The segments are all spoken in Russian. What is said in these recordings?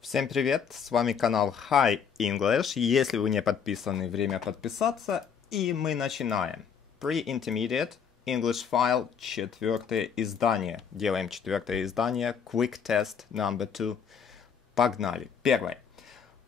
Всем привет, с вами канал Hi English. Если вы не подписаны, время подписаться. И мы начинаем. Pre-Intermediate English File, четвертое издание. Делаем четвертое издание. Quick Test number two. Погнали. Первое.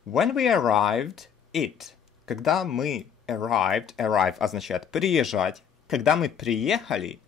When we arrived, it. Когда мы arrived, arrive означает приезжать. Когда мы приехали,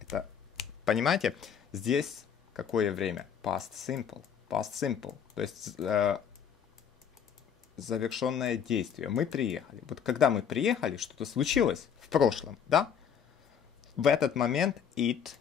это, понимаете, здесь какое время? Past simple. Past simple. То есть э, завершенное действие. Мы приехали. Вот когда мы приехали, что-то случилось в прошлом, да? В этот момент it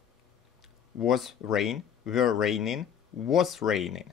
was rain, were raining, was raining.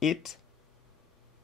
It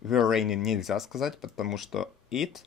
were raining нельзя сказать, потому что it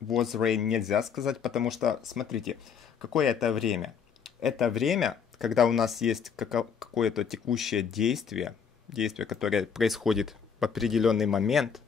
was rain нельзя сказать, потому что, смотрите, какое это время? Это время, когда у нас есть какое-то текущее действие, действие, которое происходит в определенный момент,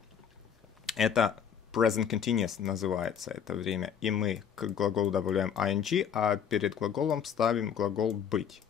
это present continuous называется это время, и мы к глаголу добавляем ing, а перед глаголом ставим глагол быть.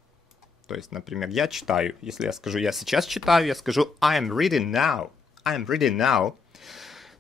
То есть, например, я читаю. Если я скажу я сейчас читаю, я скажу I am reading now. I am reading now.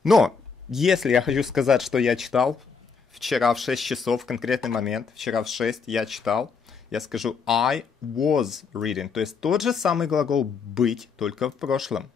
Но если я хочу сказать, что я читал вчера в 6 часов, в конкретный момент, вчера в 6 я читал, я скажу I was reading. То есть тот же самый глагол быть, только в прошлом.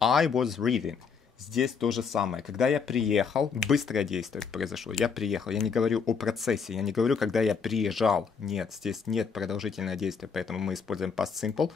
I was reading. Здесь то же самое. Когда я приехал, быстрое действие произошло. Я приехал. Я не говорю о процессе. Я не говорю, когда я приезжал. Нет, здесь нет продолжительного действия, поэтому мы используем past simple.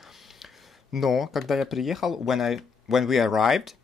Но когда я приехал, when, I, when we arrived,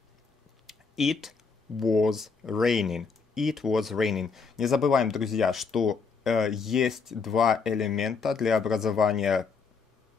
it was raining. It was raining. Не забываем, друзья, что есть два элемента для образования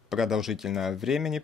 продолжительного времени.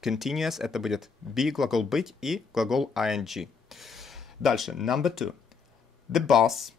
Continuous это будет be, глагол быть и глагол ing. Дальше, number two. The bus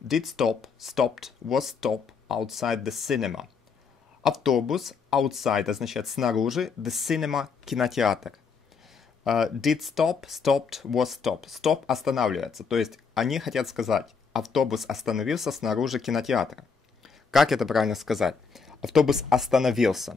did stop, stopped, was stopped outside the cinema. Автобус outside означает снаружи, the cinema кинотеатр. Uh, did stop, stopped, was stopped. Stop останавливается. То есть они хотят сказать, автобус остановился снаружи кинотеатра. Как это правильно сказать? Автобус остановился.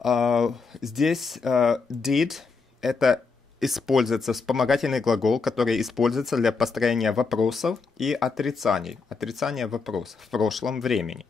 Uh, здесь uh, did это используется вспомогательный глагол, который используется для построения вопросов и отрицаний. Отрицание вопросов в прошлом времени.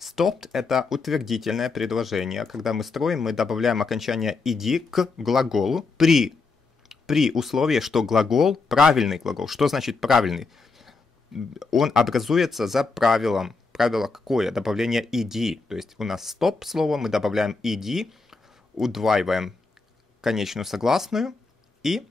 Stopped – это утвердительное предложение. Когда мы строим, мы добавляем окончание «иди» к глаголу при, при условии, что глагол – правильный глагол. Что значит правильный? Он образуется за правилом. Правило какое? Добавление «иди». То есть у нас stop слово, мы добавляем «иди», удваиваем конечную согласную – и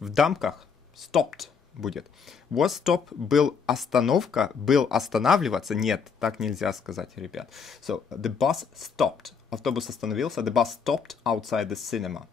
в дамках stopped будет. Was stop был остановка, был останавливаться. Нет, так нельзя сказать, ребят. So, the bus stopped. Автобус остановился. The bus stopped outside the cinema.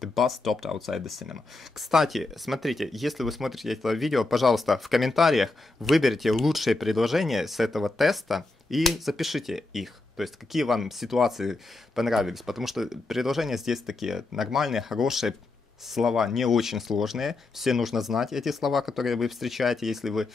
The bus stopped outside the cinema. Кстати, смотрите, если вы смотрите это видео, пожалуйста, в комментариях выберите лучшие предложения с этого теста и запишите их. То есть какие вам ситуации понравились, потому что предложения здесь такие нормальные, хорошие, слова не очень сложные, все нужно знать эти слова, которые вы встречаете, если вы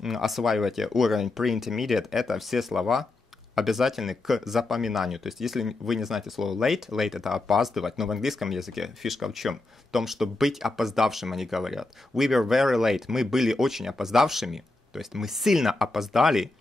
осваиваете уровень pre-intermediate, это все слова обязательны к запоминанию. То есть, если вы не знаете слово late, late это опаздывать, но в английском языке фишка в чем? В том, что быть опоздавшим они говорят. We were very late. Мы были очень опоздавшими. То есть, мы сильно опоздали.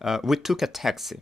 Uh, we took a taxi.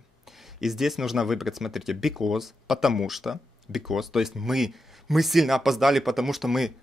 И здесь нужно выбрать, смотрите, because, потому что, because, то есть мы мы сильно опоздали, потому что мы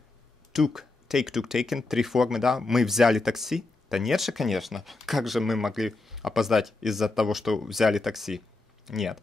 took, take, took, taken, три формы, да, мы взяли такси. Да нет же, конечно. Как же мы могли опоздать из-за того, что взяли такси? Нет.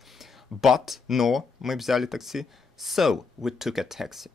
But, но, мы взяли такси. So, we took a taxi.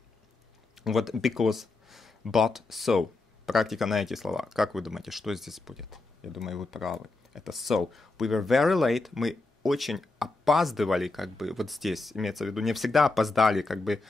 Вот because, but, so. Практика на эти слова. Как вы думаете, что здесь будет? Я думаю, вы правы. Это so. We were very late. Мы очень опаздывали, как бы, вот здесь имеется в виду, не всегда опоздали, как бы,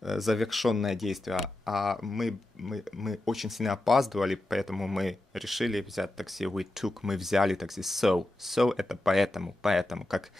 завершенное действие, а мы, мы, мы очень сильно опаздывали, поэтому мы решили взять такси. We took, мы взяли такси. So, so это поэтому, поэтому, как,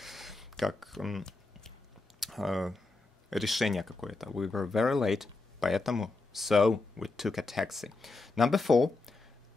как э, решение какое-то. We were very late, поэтому so we took a taxi. Number four,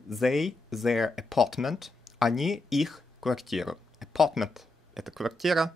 they, their apartment, они, их квартиру. Apartment — это квартира,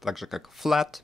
так же как flat.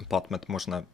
Apartment можно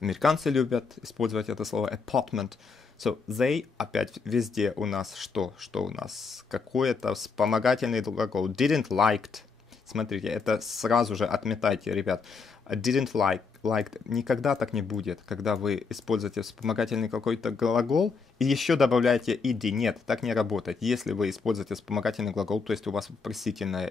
Американцы любят использовать это слово apartment. So, they, опять везде у нас что? Что у нас? Какой-то вспомогательный глагол. Didn't liked. Смотрите, это сразу же отметайте, ребят. Didn't like, liked. Никогда так не будет, когда вы используете вспомогательный какой-то глагол и еще добавляете ed. Нет, так не работает. Если вы используете вспомогательный глагол, то есть у вас вопросительное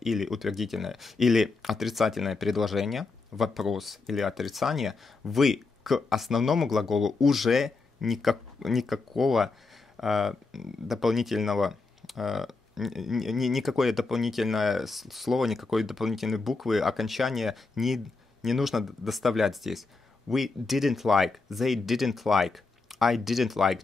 или утвердительное или отрицательное предложение, вопрос или отрицание, вы к основному глаголу уже никак, никакого э, дополнительного э, ни, никакое дополнительное слово, никакой дополнительной буквы, окончания не, не нужно доставлять здесь. We didn't like, they didn't like, I didn't like,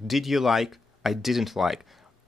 did you like, I didn't like.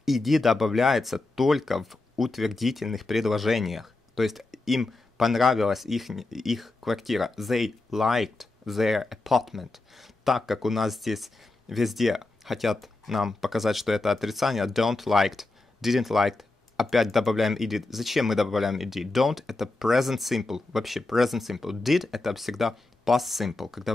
Иди добавляется только в утвердительных предложениях. То есть им понравилась их, их квартира. They liked their apartment. Так как у нас здесь везде хотят нам показать, что это отрицание, don't liked, didn't liked, опять добавляем ed. Зачем мы добавляем ed? Don't — это present simple, вообще present simple. Did — это всегда past simple. Когда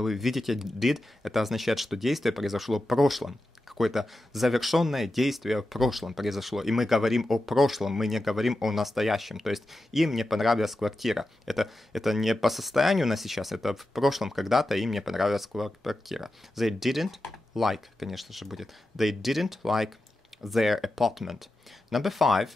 вы видите did, это означает, что действие произошло в прошлом. Какое-то завершенное действие в прошлом произошло. И мы говорим о прошлом, мы не говорим о настоящем. То есть им не понравилась квартира. Это, это не по состоянию на сейчас, это в прошлом когда-то им не понравилась квартира. They didn't like, конечно же, будет. They didn't like their apartment. Number five.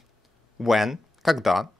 When, когда.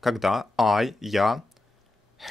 Когда I, я,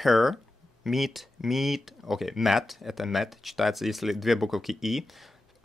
her, meet, meet, окей, okay, met, это met, читается, если две буковки и,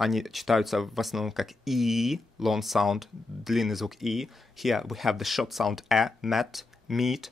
они читаются в основном как и, long sound, длинный звук и. Here we have the short sound a, met, meet,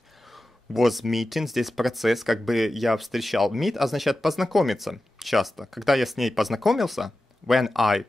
was meeting, здесь процесс, как бы я встречал. Meet означает познакомиться часто. Когда я с ней познакомился, when I,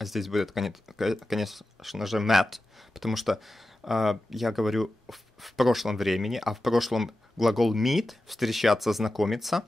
здесь будет, конечно же, met, потому что э, я говорю в, в прошлом времени, а в прошлом глагол meet, встречаться, знакомиться,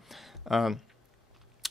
э,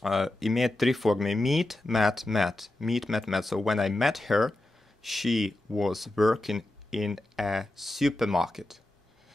э, имеет три формы. Meet, met, met. Meet, met, met. So when I met her, she was working in a supermarket.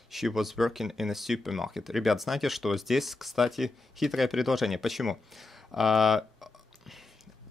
She was working in a supermarket. Ребят, знаете что? Здесь, кстати, хитрое предложение. Почему? Uh,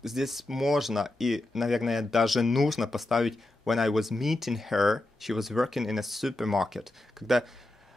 здесь можно и, наверное, даже нужно поставить When I was meeting her, she was working in a supermarket. Когда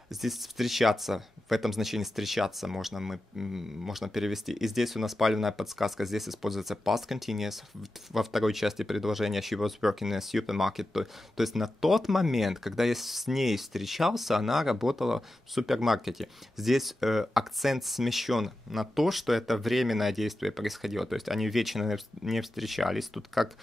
здесь встречаться, в этом значении встречаться можно, мы, можно перевести. И здесь у нас палевная подсказка, здесь используется past continuous во второй части предложения she was working in a supermarket. То, то есть на тот момент, когда я с ней встречался, она работала в супермаркете. Здесь э, акцент смещен на то, что это временное действие происходило. То есть они вечно не встречались. Тут как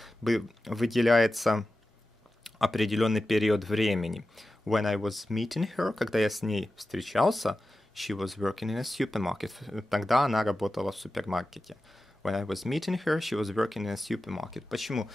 бы выделяется определенный период времени. When I was meeting her, когда я с ней встречался, she was working in a supermarket. Тогда она работала в супермаркете. When I was meeting her, she was working in a supermarket. Почему?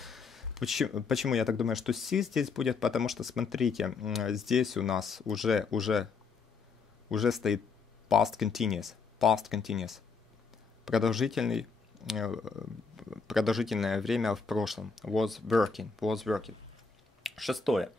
Почему, почему я так думаю, что C здесь будет? Потому что, смотрите, здесь у нас уже, уже, уже стоит past continuous. Past continuous. Продолжительный, э, продолжительное время в прошлом. Was working. Was working. Шестое.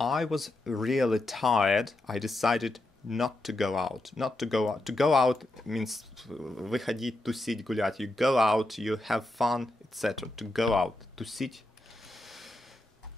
I was really tired. I decided not to go out. Not to go out. To go out means выходить, тусить, гулять. You go out, you have fun, etc. To go out. Тусить,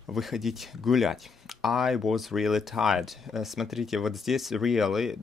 выходить, гулять. I was really tired. Смотрите, вот здесь really.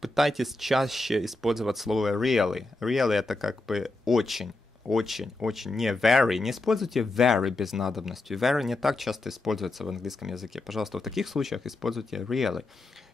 Пытайтесь чаще использовать слово really. Really это как бы очень Очень, очень, не very, не используйте very без надобности. Very не так часто используется в английском языке. Пожалуйста, в таких случаях используйте really.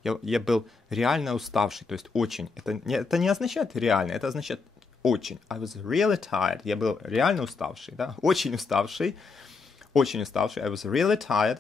Я, я был реально уставший, то есть очень. Это не, это не означает реально, это означает очень. I was really tired. Я был реально уставший, да, очень уставший, очень уставший. I was really tired.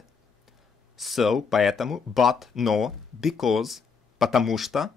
So, поэтому, but, но, because, потому что,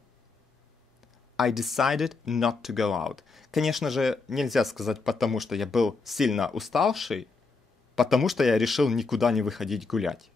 I decided not to go out. Конечно же, нельзя сказать, потому что я был сильно уставший, потому что я решил никуда не выходить гулять.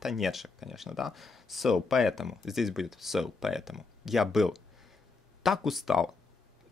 Да нет же, конечно, да. So, поэтому. Здесь будет so, поэтому. Я был так устал.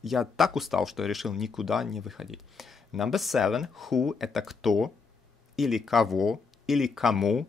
Я так устал, что я решил никуда не выходить. Number seven. Who – это кто, или кого, или кому.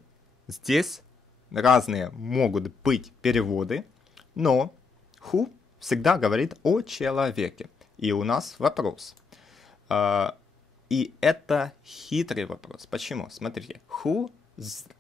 Здесь разные могут быть переводы, но who всегда говорит о человеке. И у нас вопрос. А, и это хитрый вопрос. Почему? Смотрите. Who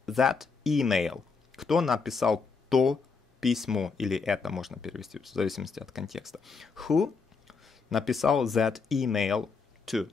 that email? Кто написал то письмо? Или это можно перевести в зависимости от контекста. Who написал that email to?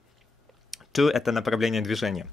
To — это направление движения.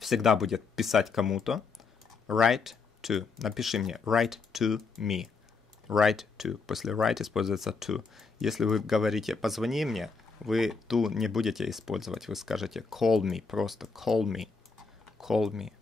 Всегда будет писать кому-то. Write to. Напиши мне. Write to me. Write to. После write используется to. Если вы говорите «позвони мне», вы to не будете использовать. Вы скажете call me. Просто call me. Call me.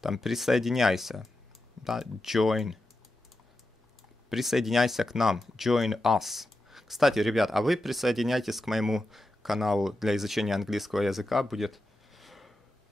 Там присоединяйся. Да, join. Присоединяйся к нам. Join us. Кстати, ребят, а вы присоединяйтесь к моему каналу для изучения английского языка. Будет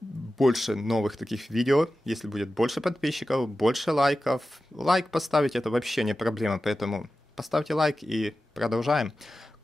больше новых таких видео, если будет больше подписчиков, больше лайков. Лайк поставить это вообще не проблема, поэтому поставьте лайк и продолжаем.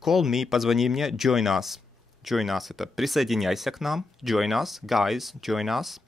Call me, позвони мне, join us. Join us это присоединяйся к нам. Join us, guys, join us.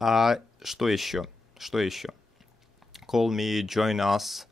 А что еще? Что еще? Call me, join us.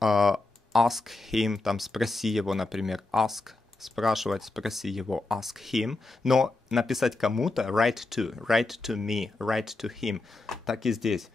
Uh, ask him, там спроси его, например, ask спрашивать, спроси его, ask him, но написать кому-то, write to, write to me, write to him, так и здесь.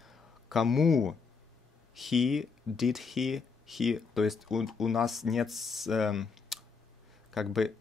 Кому he, did he, he, то есть у, у нас нет, э, как бы,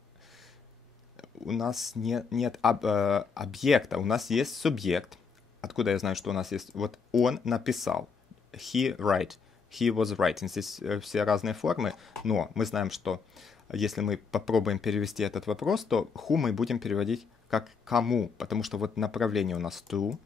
у нас нет, нет об, э, объекта, у нас есть субъект. Откуда я знаю, что у нас есть? Вот он написал, he write, he was writing. Здесь э, все разные формы, но мы знаем, что если мы попробуем перевести этот вопрос, то who мы будем переводить как кому, потому что вот направление у нас to,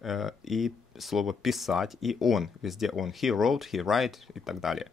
э, и слово писать, и он, везде он. He wrote, he write и так далее.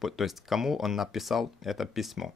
То есть кому он написал это письмо.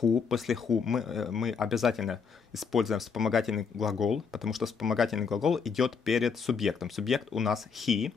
Who, после who мы, э, мы обязательно используем вспомогательный глагол, потому что вспомогательный глагол идет перед субъектом. Субъект у нас he,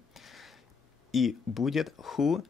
и будет who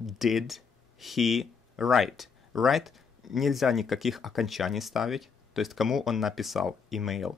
did he write write нельзя никаких окончаний ставить, то есть кому он написал email.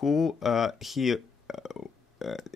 Who uh, he uh,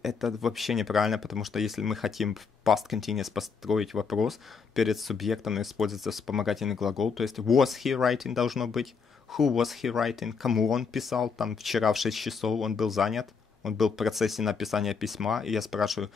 это вообще неправильно, потому что если мы хотим в past continuous построить вопрос, перед субъектом используется вспомогательный глагол, то есть was he writing должно быть, who was he writing, кому он писал, там вчера в 6 часов он был занят, он был в процессе написания письма, и я спрашиваю,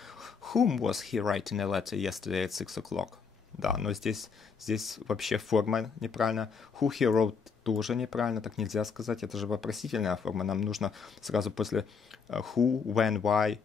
whom was he writing a letter yesterday at 6 o'clock? Да, но здесь, здесь вообще форма неправильно. Who he wrote тоже неправильно, так нельзя сказать. Это же вопросительная форма. Нам нужно сразу после э, who, when, why,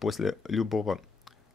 после любого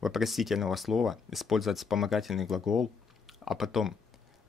вопросительного слова использовать вспомогательный глагол, а потом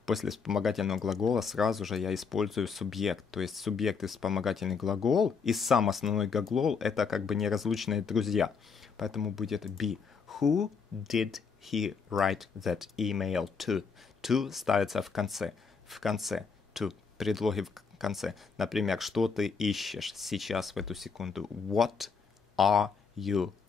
после вспомогательного глагола сразу же я использую субъект. То есть субъект и вспомогательный глагол и сам основной глагол — это как бы неразлучные друзья. Поэтому будет be. Who did he write that email to. To ставится в конце. В конце. To. Предлоги в конце. Например, что ты ищешь сейчас в эту секунду? What are you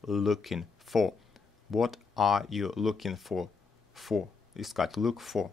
looking for? What are you looking for? For. Искать. Look for.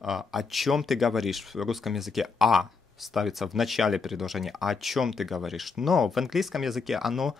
Uh, о чем ты говоришь? В русском языке а ставится в начале предложения. О чем ты говоришь? Но в английском языке оно,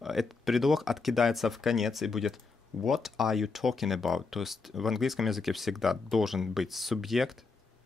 этот предлог откидается в конец и будет What are you talking about? То есть в английском языке всегда должен быть субъект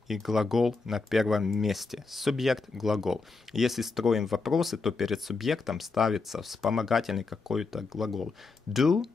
и глагол на первом месте. Субъект, глагол. Если строим вопросы, то перед субъектом ставится вспомогательный какой-то глагол. Do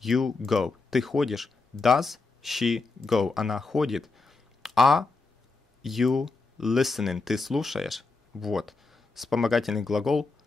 you go? Ты ходишь. Does she go? Она ходит. Are you listening? Ты слушаешь. Вот. Вспомогательный глагол –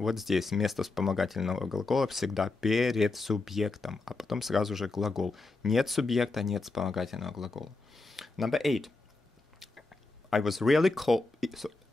вот здесь место вспомогательного глагола всегда перед субъектом, а потом сразу же глагол. Нет субъекта, нет вспомогательного глагола. Number eight. I was really cold.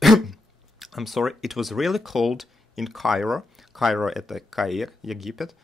I'm sorry. It was really cold in Cairo. Cairo это Каир, Египет.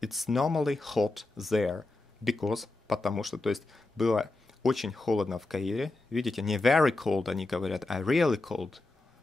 It's normally hot there because, потому что, то есть, было очень холодно в Каире. Видите, не very cold они говорят, а really cold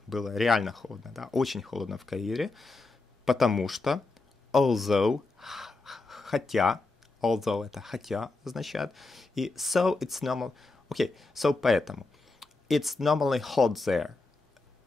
было реально холодно, да, очень холодно в Каире, потому что although, хотя, although это хотя означает, и so it's normal, окей, okay, so поэтому, it's normally hot there.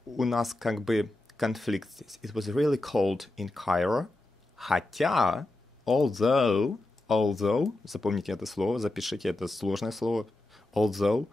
У нас как бы конфликт здесь. It was really cold in Cairo, хотя, although, although, запомните это слово, запишите это сложное слово, although,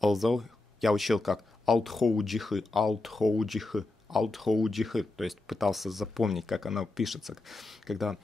although, я учил как аутхоуджихы, аутхоуджихы, аутхоуджихы, то есть пытался запомнить, как оно пишется, когда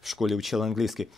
в школе учил английский.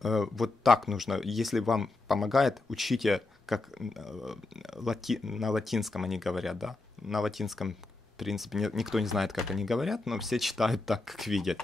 Э, вот так нужно, если вам помогает, учите, как э, лати, на латинском они говорят, да, на латинском, в принципе, никто не знает, как они говорят, но все читают так, как видят.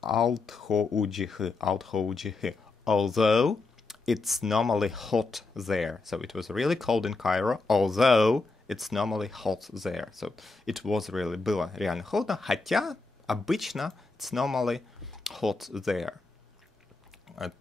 Аутхоуджихы, аутхоуджихы. Although it's normally hot there. So it was really cold in Cairo, although it's normally hot there. So it was really, было реально холодно, хотя обычно it's normally hot there.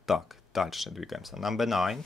Так, дальше двигаемся. Number nine.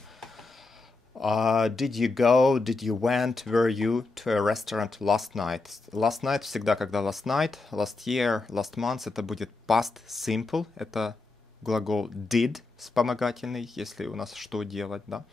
Uh, did you go, did you went, were you to a restaurant last night? Last night всегда, когда last night, last year, last month, это будет past simple, это глагол did, вспомогательный, если у нас что делать, да.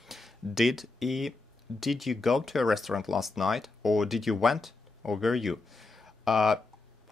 Did и did you go to a restaurant last night, or did you went, or were you? Uh,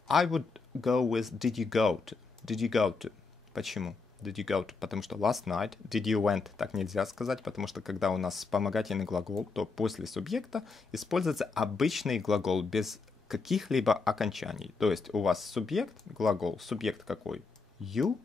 I would go with did you go to. Did you go to? Почему? Did you go to? Потому что last night, did you went, так нельзя сказать, потому что когда у нас вспомогательный глагол, то после субъекта используется обычный глагол без каких-либо окончаний. То есть у вас субъект, глагол, субъект какой? You,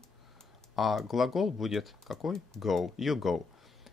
а глагол будет какой? Go, you go.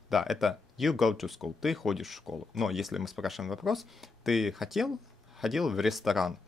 Да, это you go to school, ты ходишь в школу. Но если мы спрашиваем вопрос, ты хотел, ходил в ресторан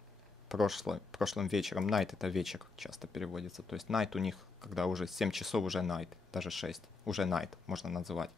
прошлым, прошлым вечером. Night это вечер часто переводится. То есть night у них, когда уже 7 часов, уже night, даже 6, уже night можно называть.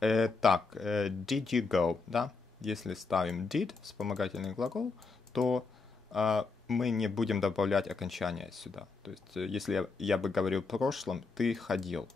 Э, так, э, did you go, да? Если ставим did, вспомогательный глагол, то э, мы не будем добавлять окончание сюда. То есть, э, если я, я бы говорил в прошлом, ты ходил.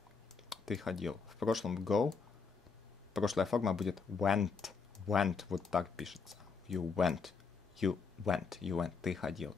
Ты ходил. В прошлом go. Прошлая форма будет went. Went. Вот так пишется. You went. You went. You went. Ты ходил.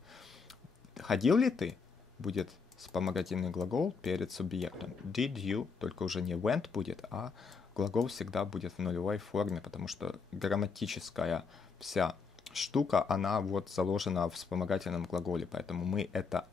Ходил ли ты? Будет вспомогательный глагол перед субъектом. Did you, только уже не went будет, а глагол всегда будет в нулевой форме, потому что грамматическая вся штука, она вот заложена в вспомогательном глаголе, поэтому мы это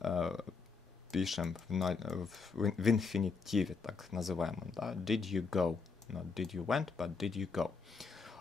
э, пишем в, в, в инфинитиве, так называемом, да, did you go, not did you went, but did you go.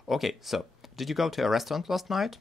Okay, so, did you go to a restaurant last night?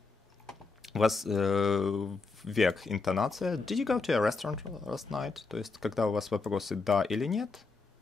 У вас э, вверх интонация. Did you go to a restaurant last night? То есть, когда у вас вопросы да или нет,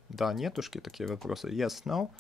да, нетушки, такие вопросы, yes, no.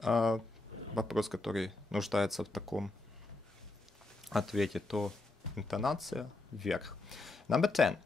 Э, вопрос, который нуждается в таком ответе, то интонация вверх. Number 10.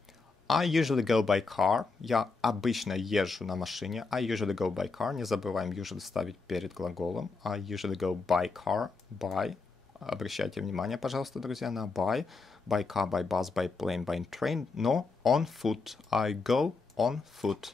I usually go by car. Я обычно езжу на машине. I usually go by car. Не забываем usually ставить перед глаголом. I usually go by car. By. Обращайте внимание, пожалуйста, друзья, на by. By car, by bus, by plane, by train. Но on foot. I go on foot.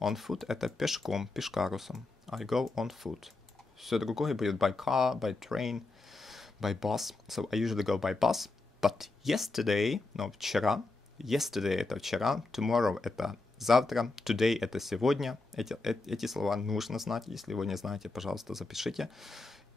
On foot это пешком, пешкарусом. I go on foot. Все другое будет by car, by train, by bus. So I usually go by bus. But yesterday, но вчера, yesterday это вчера, tomorrow это завтра, today это сегодня. Эти, эти слова нужно знать. Если вы не знаете, пожалуйста, запишите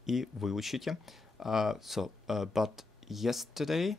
и выучите. Uh, so, uh, but yesterday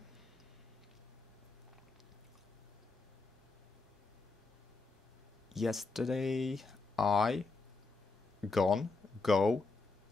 yesterday I gone, go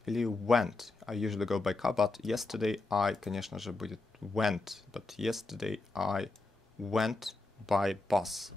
или went. I usually go by car, but yesterday I, конечно же, будет went. But yesterday I went by bus.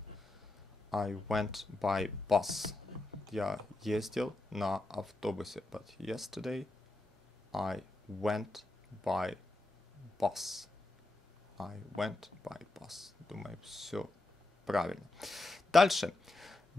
I went by bus. Я ездил на автобусе. But yesterday I went by bus. I went by bus. Думаю, все правильно. Дальше.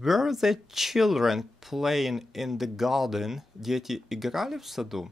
Were the children playing in the garden? Дети играли в саду?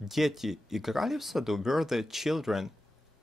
Дети играли в саду? Were the children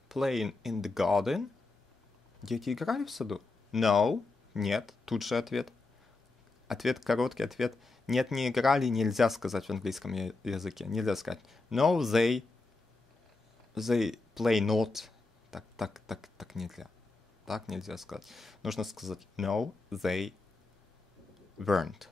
playing in the garden? Дети играли в саду? No. Нет. Тут же ответ. Ответ короткий, ответ. Нет, не играли, нельзя сказать в английском языке. Нельзя сказать. No, they, they play not. Так, так, так, так нельзя. Так нельзя сказать. Нужно сказать no, they weren't.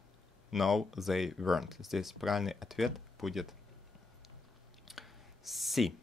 No, they weren't. Здесь правильный ответ будет C.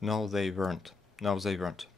No, they weren't. No, they weren't.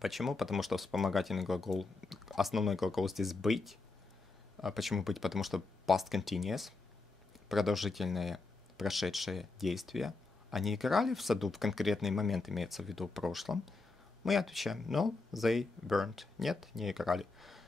Почему? Потому что вспомогательный глагол основной глагол здесь быть. А почему быть? Потому что past continuous, продолжительное прошедшее действие. Они играли в саду в конкретный момент, имеется в виду в прошлом. Мы отвечаем, no, they weren't. Нет, не играли.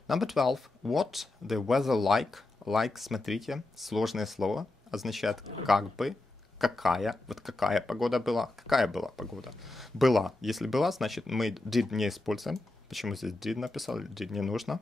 Number 12. What the weather like? Like, смотрите, сложное слово, означает как бы, какая, вот какая погода была, какая была погода. Была, если была, значит мы did не используем. Почему здесь did написал, did не нужно.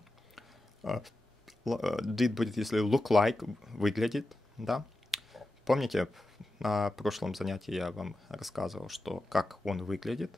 Uh, did будет, если look like, выглядит, да. Помните, на прошлом занятии я вам рассказывал, что как он выглядит.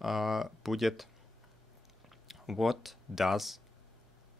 Uh, будет what does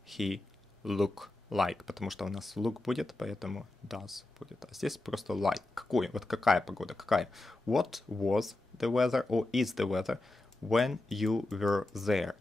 he look like, потому что у нас look будет, поэтому does будет. А здесь просто like. Какой? Вот какая погода? Какая? What was the weather or is the weather when you were there?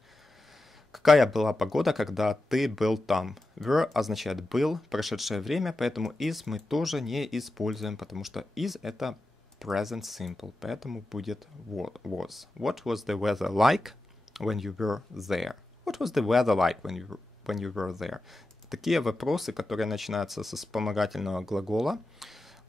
Какая была погода, когда ты был там? Were означает был, прошедшее время, поэтому is мы тоже не используем, потому что is это present simple, поэтому будет was. What was the weather like when you were there? What was the weather like when you, when you were there? Такие вопросы, которые начинаются со вспомогательного глагола,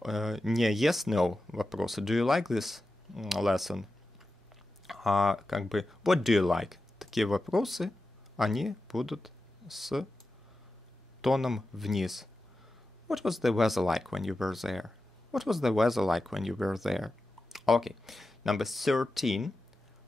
э, не yes, no вопросы. Do you like this lesson? А как бы what do you like? Такие вопросы, они будут с тоном вниз. What was the weather like when you were there? What was the weather like when you were there? Okay, number 13.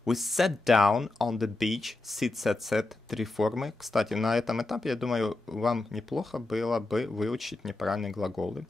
We sat down on the beach. Sit, sat, sat. Три формы. Кстати, на этом этапе, я думаю, вам неплохо было бы выучить неправильные глаголы.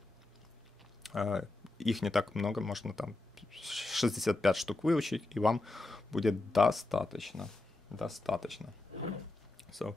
Uh, их не так много, можно там 65 штук выучить, и вам будет достаточно. Достаточно. So,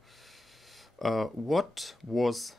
uh, what was...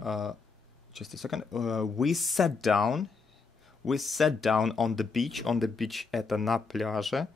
Uh, just a second. we sat down We sat down on the beach. On the beach — это на пляже.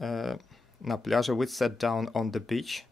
Uh, на пляже. We sat down on the beach.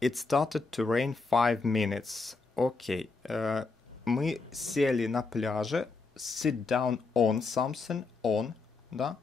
It started to rain five minutes. Окей. Okay. Uh, мы сели на пляже. Sit down on something. On. Да?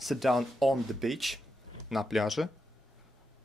Sit down on the beach. На пляже.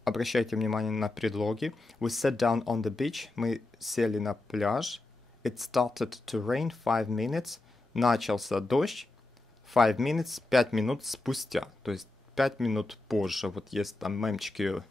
Обращайте внимание на предлоги. We sat down on the beach. Мы сели на пляж. It started to rain five minutes начался дождь, five minutes, 5 минут спустя, то есть 5 минут позже. Вот есть там мемчики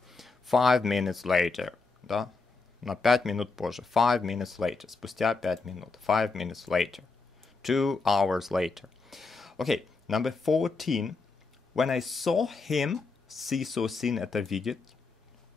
five minutes later, да, на 5 минут позже, five minutes later, спустя 5 минут, five minutes later, two hours later. Okay, number 14. When I saw him, see, saw, seen, это видеть.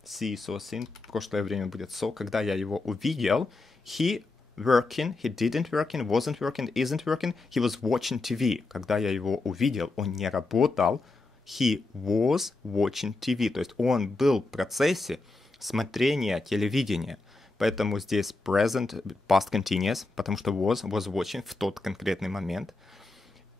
See, saw, seen, прошлое время будет so, когда я его увидел, he working, he didn't working, wasn't working, isn't working, he was watching TV. Когда я его увидел, он не работал, he was watching TV, то есть он был в процессе смотрения телевидения. Поэтому здесь present, past continuous, потому что was, was watching в тот конкретный момент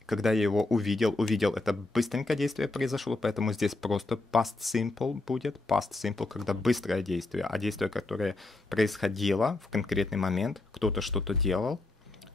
когда я его увидел, увидел, это быстренькое действие произошло, поэтому здесь просто past simple будет, past simple, когда быстрое действие, а действие, которое происходило в конкретный момент, кто-то что-то делал,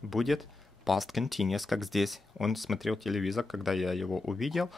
будет past continuous, как здесь. Он смотрел телевизор, когда я его увидел,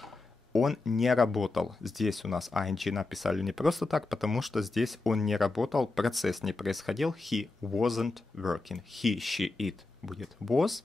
он не работал. Здесь у нас ing написали не просто так, потому что здесь он не работал, процесс не происходил. He wasn't working. He, she, it будет was,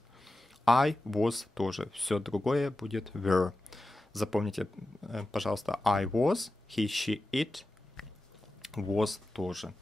I was тоже. Все другое будет were. Запомните, э, пожалуйста, I was, he, she, it was тоже.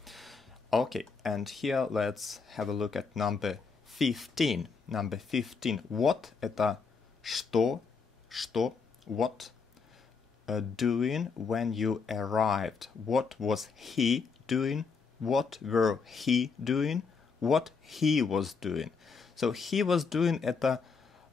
Okay, and here let's have a look at number 15. Number 15. What это что, что, what uh, doing when you arrived. What was he doing? What were he doing? What he was doing. So he was doing это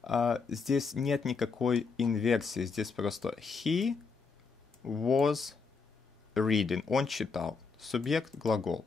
uh, здесь нет никакой инверсии, здесь просто he was reading, он читал, субъект глагол.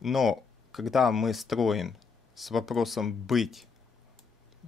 Но когда мы строим с вопросом быть,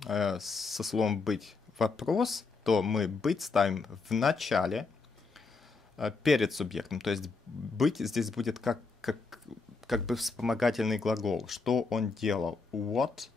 э, со словом быть вопрос, то мы быть ставим в начале э, перед субъектом. То есть быть здесь будет как, как, как бы вспомогательный глагол. Что он делал? What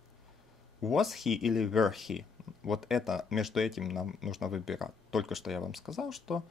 was he или were he. Вот это, между этим нам нужно выбирать. Только что я вам сказал, что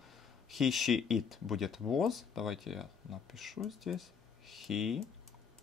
he, she, it будет was. Давайте я напишу здесь. He,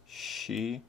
she,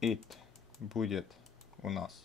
it будет у нас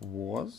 was.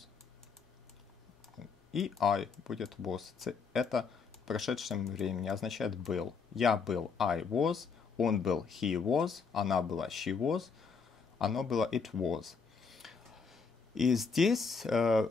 И I будет was. Это в прошедшем времени означает был. Я был, I was. Он был, he was. Она была, she was. Оно было, it was. И здесь э,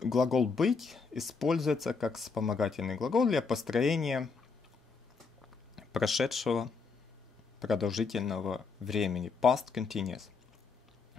глагол быть используется как вспомогательный глагол для построения прошедшего продолжительного времени. Past continuous.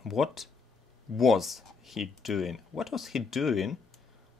What was he doing? What was he doing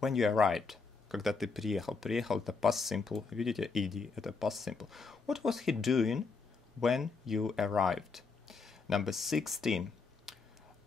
when you arrived? Когда ты приехал. Приехал это past simple. Видите, ed это past simple. What was he doing when you arrived? Number 16.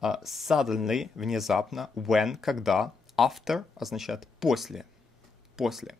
Uh, suddenly, внезапно, when, когда, after означает после, после.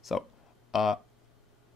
So, uh,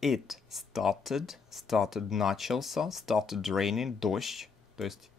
it started, started начался, started raining, дождь. То есть,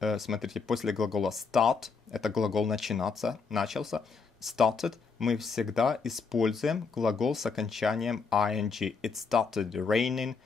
э, смотрите, после глагола start, это глагол начинаться, начался. Started мы всегда используем глагол с окончанием ing. It started raining,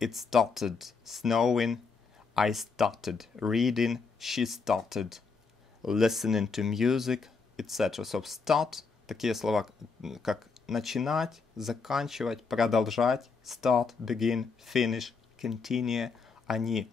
it started snowing, I started reading, she started listening to music, etc. So start, такие слова как начинать, заканчивать, продолжать, start, begin, finish, continue, они,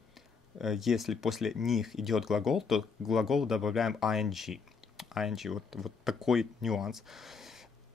э, если после них идет глагол, то к глаголу добавляем ing. ing, вот, вот такой нюанс.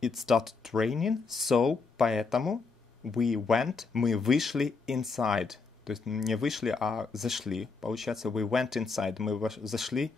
It started raining, so, поэтому we went, мы вышли inside. То есть не вышли, а зашли. Получается, we went inside, мы зашли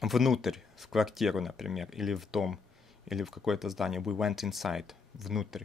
внутрь, в квартиру, например, или в дом, или в какое-то здание. We went inside, внутрь.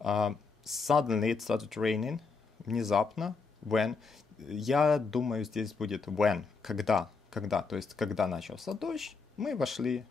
Uh, suddenly it started raining. Внезапно. When. Я думаю, здесь будет when. Когда. Когда. То есть, когда начался дождь, мы вошли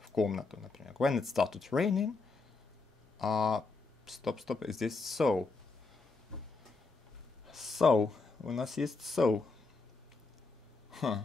в комнату, например. When it started raining. Uh, стоп, стоп. Здесь so. So. У нас есть so. Huh.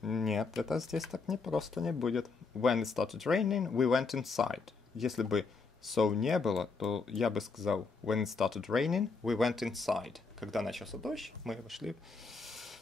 Нет, это здесь так не просто не будет. When it started raining, we went inside. Если бы so не было, то я бы сказал when it started raining, we went inside. Когда начался дождь, мы вошли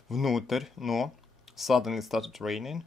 внутрь, но suddenly started raining.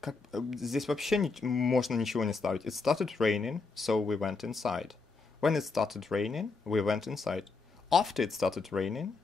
Как, здесь вообще не, можно ничего не ставить. It started raining, so we went inside. When it started raining, we went inside. After it started raining,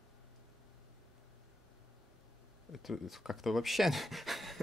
это как-то вообще...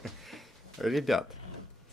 Ребят,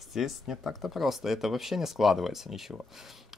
здесь не так-то просто. Это вообще не складывается ничего.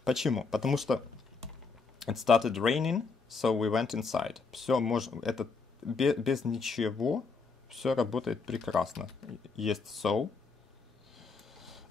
Почему? Потому что it started raining, so we went inside. Все можно... Это без, без ничего все работает прекрасно. Есть so.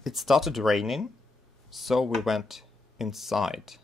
It started raining, so we went inside.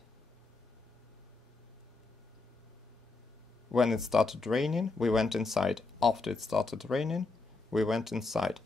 When it started raining, we went inside. After it started raining, we went inside.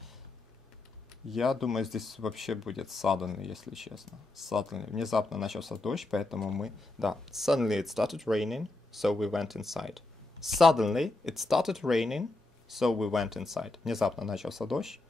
Я думаю, здесь вообще будет suddenly, если честно. Suddenly. Внезапно начался дождь, поэтому мы... Да. Suddenly it started raining, so we went inside. Suddenly it started raining, so we went inside. Внезапно начался дождь,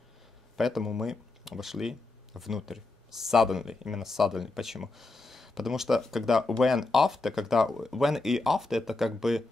поэтому мы вошли внутрь. Suddenly. Именно suddenly. Почему? Потому что когда when after, когда when и after это как бы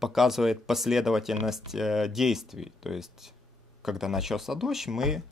показывает последовательность э, действий. То есть, когда начался дождь, мы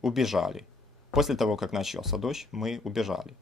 убежали. После того, как начался дождь, мы убежали.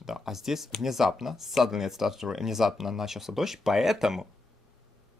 Да, а здесь внезапно, suddenly it started, внезапно начался дождь, поэтому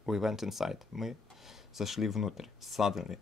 we went inside. Мы зашли внутрь. Suddenly.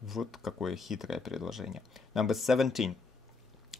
Вот какое хитрое предложение. Number 17.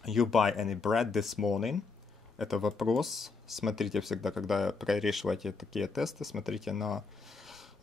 You buy any bread this morning? Это вопрос. Смотрите всегда, когда прорешиваете такие тесты, смотрите на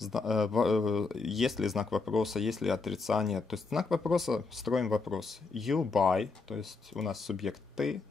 э, э, есть ли знак вопроса, есть ли отрицание. То есть знак вопроса, строим вопрос. You buy, то есть у нас субъект ты,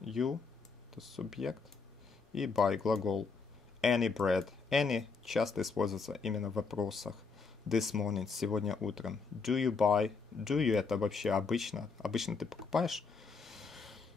you, это субъект, и buy, глагол. Any bread. Any часто используется именно в вопросах. This morning, сегодня утром. Do you buy? Do you это вообще обычно. Обычно ты покупаешь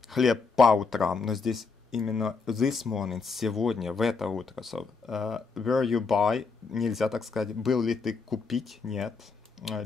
хлеб по утрам, но здесь именно this morning, сегодня, в это утро. So, uh, were you buy, нельзя так сказать, был ли ты купить, нет.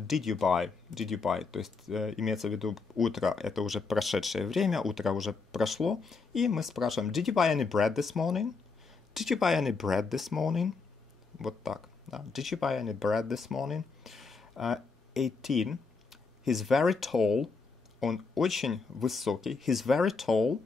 did you buy, did you buy, то есть э, имеется в виду утро, это уже прошедшее время, утро уже прошло, и мы спрашиваем, did you buy any bread this morning? Did you buy any bread this morning? Вот так. Да. Did you buy any bread this morning? Uh, 18. He's very tall. Он очень высокий. He's very tall.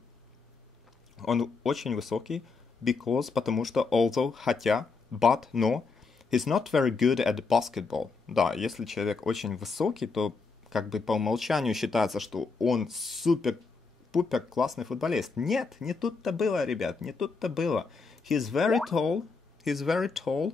Он очень высокий because, потому что, although, хотя, but, но, he's not very good at basketball. Да, если человек очень высокий, то как бы по умолчанию считается, что он супер-пупер классный футболист. Нет, не тут-то было, ребят, не тут-то было. He's very tall, he's very tall,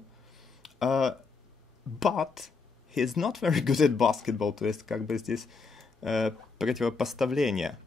uh, but he's not very good at basketball. То есть как бы здесь uh, противопоставление.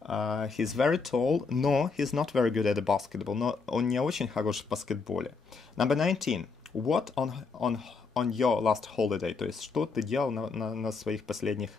Uh, he's very tall, но he's not very good at basketball. Но он не очень хорош в баскетболе. Number 19. What on, on, on your last holiday? То есть, что ты делал на, на, на своих последних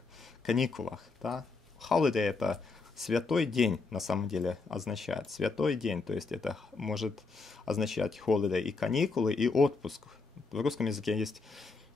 каникулах? Да? Holiday — это святой день, на самом деле, означает. Святой день, то есть это может означать holiday и каникулы, и отпуск. В русском языке есть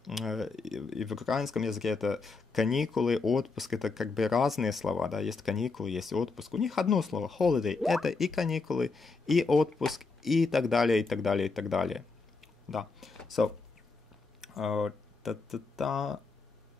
и в украинском языке это каникулы, отпуск, это как бы разные слова, да, есть каникулы, есть отпуск. У них одно слово, holiday, это и каникулы, и отпуск, и так далее, и так далее, и так далее. Да. So, uh, -та -та,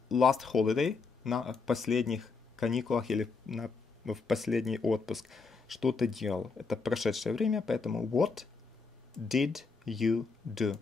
last holiday, на последних каникулах или на, в последний отпуск, что ты делал? Это прошедшее время, поэтому what did you do?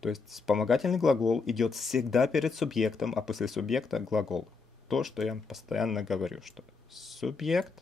То есть вспомогательный глагол идет всегда перед субъектом, а после субъекта глагол. То, что я постоянно говорю, что субъект,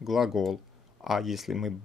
глагол. А если мы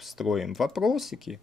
строим вопросики,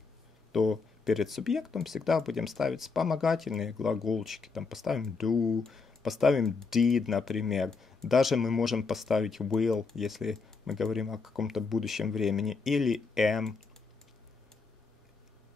то перед субъектом всегда будем ставить вспомогательные глаголчики. Там поставим do, поставим did, например. Даже мы можем поставить will, если мы говорим о каком-то будущем времени, или am,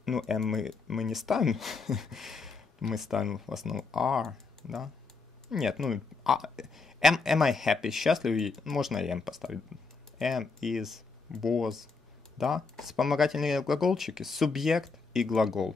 ну, M мы, мы не ставим, мы ставим в основном R, да? Нет, ну, а, am, am I happy, счастлив, можно и M поставить. Am, is, was, да? Вспомогательные глаголчики, субъект и глагол.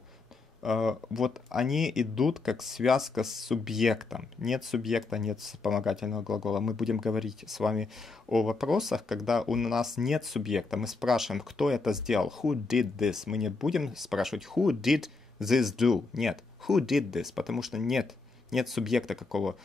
Э, вот они идут как связка с субъектом. Нет субъекта, нет вспомогательного глагола. Мы будем говорить с вами о вопросах, когда у нас нет субъекта. Мы спрашиваем, кто это сделал, who did this. Мы не будем спрашивать, who did this do. Нет, who did this, потому что нет, нет субъекта какого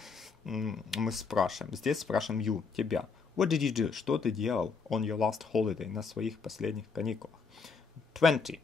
мы спрашиваем. Здесь спрашиваем you, тебя. What did you do? Что ты делал on your last holiday, на своих последних каникулах? 20.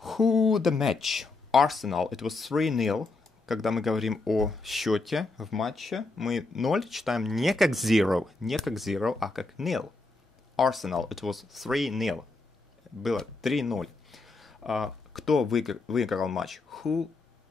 Who the match? Arsenal. It was 3-0. Когда мы говорим о счете в матче, мы 0 читаем не как zero, не как zero, а как nil. Arsenal. It was 3-0. Было 3-0. Uh, кто выигр выиграл матч? Who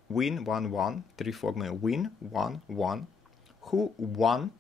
win 1-1. Три формы win 1-1. Who won?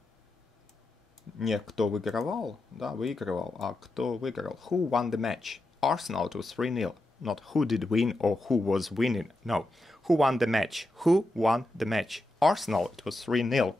Не кто выигрывал, да, выигрывал, а кто выиграл. Who won the match? Arsenal. It was 3-0 not who did win or who was winning. No. Who won the match? Who won the match? Arsenal. It was 3-0.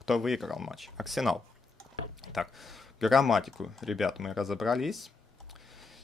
Кто выиграл матч? Арсенал. Так, грамматику, ребят, мы разобрались.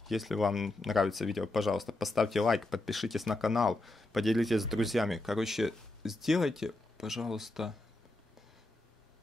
Если вам нравится видео, пожалуйста, поставьте лайк, подпишитесь на канал, поделитесь с друзьями. Короче, сделайте, пожалуйста,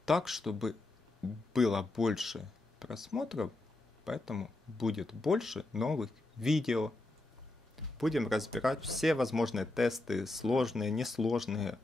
так, чтобы было больше просмотров, поэтому будет больше новых видео будем разбирать все возможные тесты, сложные, несложные.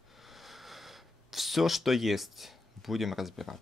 Все, что есть, будем разбирать.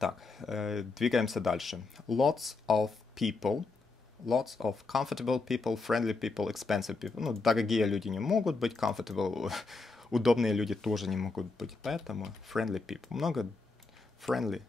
Так, э, двигаемся дальше. Lots of people. Lots of comfortable people, friendly people, expensive people. Ну, дорогие люди не могут быть comfortable, удобные люди тоже не могут быть, поэтому friendly people. Много friendly,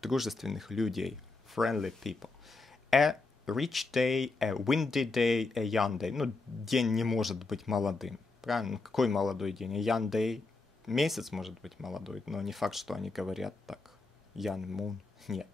дружественных людей. Friendly people. A rich day, a windy day, a young day. Ну, день не может быть молодым. Правильно? Какой молодой день? A young day. Месяц может быть молодой, но не факт, что они говорят так. Young moon. Нет.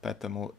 Поэтому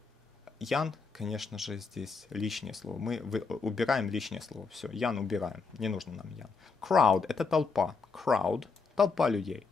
Ян, конечно же, здесь лишнее слово. Мы убираем лишнее слово. Все, Ян убираем. Не нужно нам Ян. Crowd — это толпа. Crowd — толпа людей.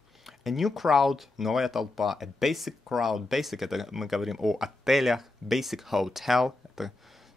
A new crowd — новая толпа. A basic crowd. Basic — это мы говорим о отелях. Basic hotel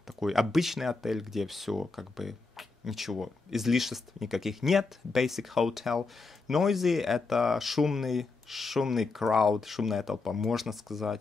такой обычный отель, где все как бы ничего, излишеств никаких нет, basic hotel. Noisy — это шумный, шумный crowd, шумная толпа, можно сказать.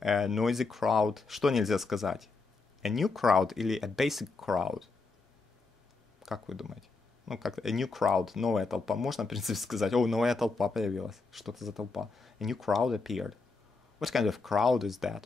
Uh, noisy crowd, что нельзя сказать? A new crowd или a basic crowd? Как вы думаете? Ну, как a new crowd, новая толпа. Можно, в принципе, сказать, о, новая толпа появилась. Что это за толпа? A new crowd appeared. What kind of crowd is that?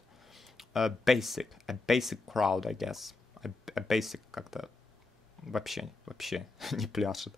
A basic, a basic crowd, I guess. A, a basic как-то вообще, вообще не пляшет.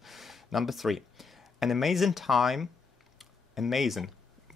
Number three. An amazing time. Amazing.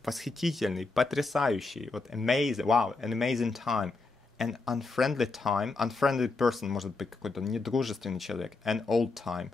Восхитительный, потрясающий. Вот amazing. Wow, an amazing time. An unfriendly time. Unfriendly person может быть какой-то недружественный человек. An old time.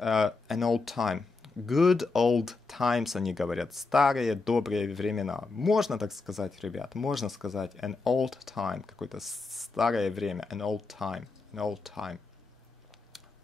Uh, an old time. Good old times, они говорят. Старые, добрые времена. Можно так сказать, ребят. Можно сказать an old time. Какое-то старое время. An old time. An old time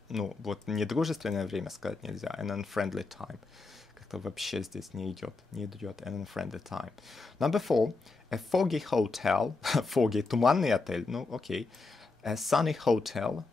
ну, вот недружественное время сказать нельзя, an unfriendly time. Как-то вообще здесь не идет, не идет an unfriendly time. Number four, a foggy hotel, foggy, туманный отель, ну, окей. Okay. A sunny hotel,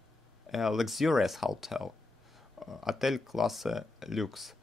a luxurious hotel, отель класса люкс.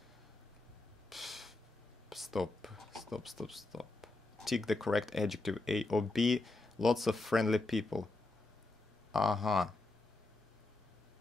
Стоп, стоп, стоп, стоп. Tick the correct adjective A or B. Lots of friendly people. Ага,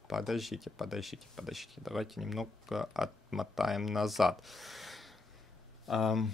Подождите, подождите, подождите. Давайте немного отмотаем назад. Um,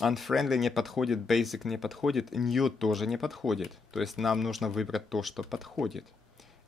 unfriendly не подходит, basic не подходит, new тоже не подходит. То есть нам нужно выбрать то, что подходит.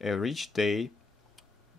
A rich day,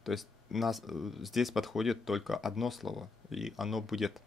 то есть нас, здесь подходит только одно слово, и оно будет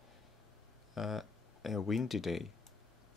uh, a windy day,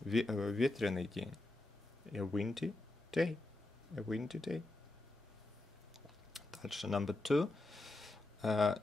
ветреный день. A windy day, a windy day. Дальше number two. Uh,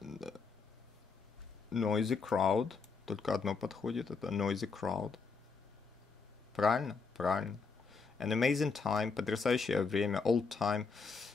noisy crowd. Только одно подходит. Это noisy crowd. Правильно? Правильно. An amazing time. Потрясающее время. Old time.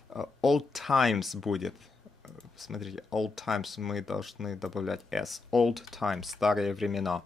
Uh, old times будет. Смотрите, old times мы должны добавлять s. Old times. Старые времена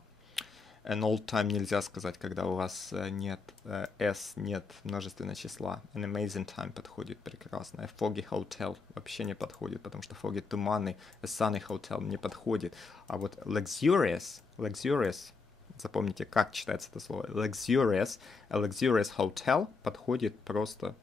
an old time нельзя сказать, когда у вас э, нет uh, s, нет множественного числа. An amazing time подходит прекрасно. A foggy hotel вообще не подходит, потому что foggy туманный. A sunny hotel не подходит. А вот luxurious, luxurious, запомните, как читается это слово. Luxurious, a luxurious hotel подходит просто,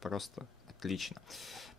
просто отлично.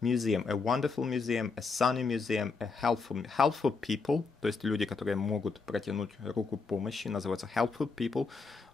museum, a wonderful museum, a sunny museum, a helpful, helpful people, то есть люди, которые могут протянуть руку помощи, называются helpful people.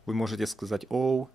Вы можете сказать, oh,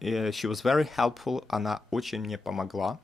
she was very helpful, она очень мне помогла.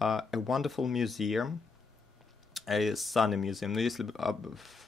Uh, a wonderful museum, a sunny museum. Но если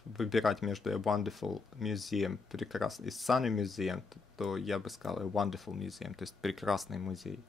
выбирать между a wonderful museum, прекрасный, и sunny museum, то я бы сказал a wonderful museum, то есть прекрасный музей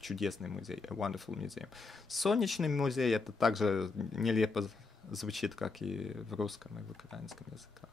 чудесный музей, a wonderful museum. Солнечный музей это также нелепо звучит, как и в русском и в украинском языках.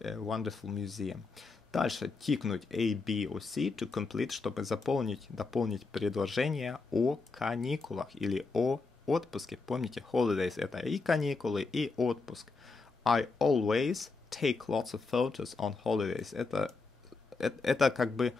A wonderful museum. Дальше тикнуть A, B, O, C to complete, чтобы заполнить, дополнить предложение о каникулах или о отпуске. Помните, holidays это и каникулы, и отпуск. I always take lots of photos on holidays. Это, это, это как бы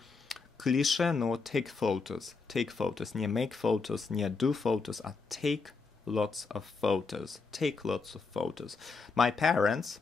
клише, но take photos. Take photos. Не make photos, не do photos, а take lots of photos. Take lots of photos. My parents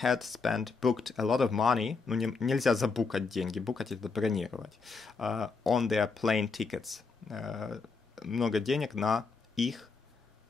had spent, booked a lot of money, ну не, нельзя забукать деньги, букать это бронировать, uh, on their plane tickets. Uh, много денег на их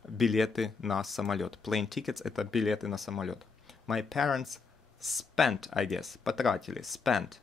билеты на самолет. Plane tickets — это билеты на самолет. My parents spent, I guess, потратили, spent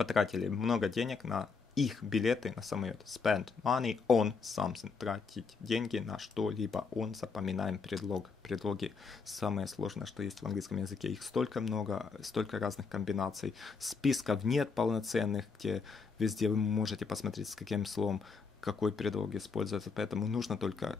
потратили много денег на их билеты на самолет. Spend money on something. Тратить деньги на что-либо. On запоминаем предлог. Предлоги самое сложное, что есть в английском языке. Их столько много, столько разных комбинаций. Списков нет полноценных, где везде вы можете посмотреть, с каким словом какой предлог используется. Поэтому нужно только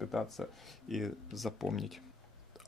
пытаться и запомнить.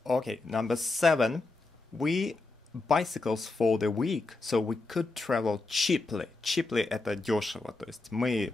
Okay, number seven. We bicycles for the week, so we could travel cheaply. Cheaply — это дешево, то есть мы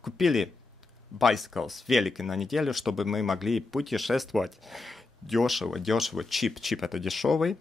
купили bicycles, велики на неделю, чтобы мы могли путешествовать дешево, дешево, cheap, cheap — это дешевый,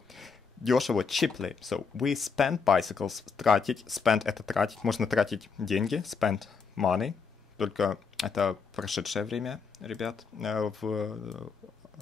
дешево, cheaply. So we spend bicycles, тратить, spend — это тратить, можно тратить деньги, spend money, только это прошедшее время, ребят. Э, в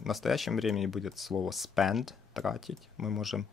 настоящем времени будет слово spend, тратить. Мы можем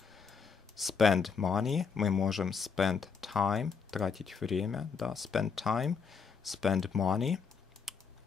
spend money, мы можем spend time, тратить время, да, spend time, spend money.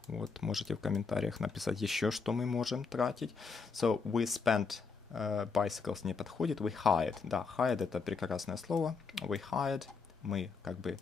Вот, можете в комментариях написать еще, что мы можем тратить. So, we spent uh, bicycles не подходит, we hired, да, hired это прекрасное слово, we hired, мы как бы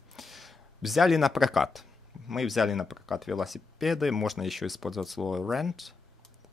взяли на прокат, мы взяли на прокат велосипеды, можно еще использовать слово rent,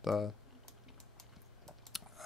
это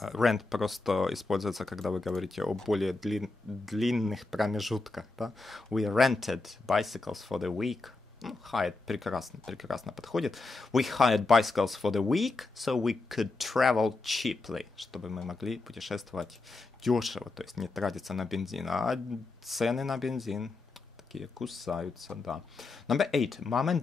Rent просто используется, когда вы говорите о более длин, длинных промежутках. Да? We rented bicycles for the week. Ну, hired прекрасно, прекрасно подходит. We hired bicycles for the week, so we could travel cheaply, чтобы мы могли путешествовать дешево, то есть не тратиться на бензин. А цены на бензин такие кусаются, да. Number eight. Mom and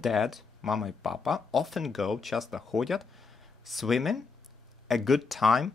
dad, мама и папа, often go, часто ходят, swimming, a good time,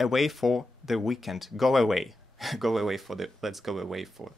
away for the weekend. Go away. go away for the... Let's go away for...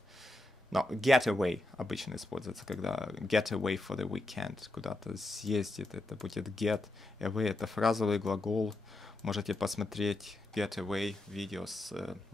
No, get away обычно используется, когда get away for the weekend, куда-то съездит, это будет get away, это фразовый глагол. Можете посмотреть get away видео, с,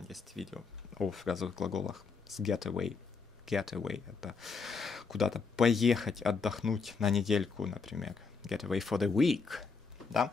есть видео о фразовых глаголах с get away. Get away, это куда-то поехать, отдохнуть на недельку, например. Get away for the week, да.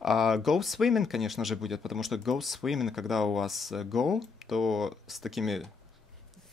А go swimming, конечно же, будет, потому что go swimming, когда у вас э, go, то с такими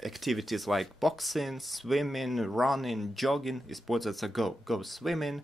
activities like boxing, swimming, running, jogging используется go. Go swimming,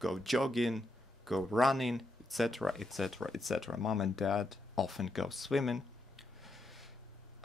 go jogging, go running, etc., etc., etc. Mom and dad often go swimming.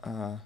Uh,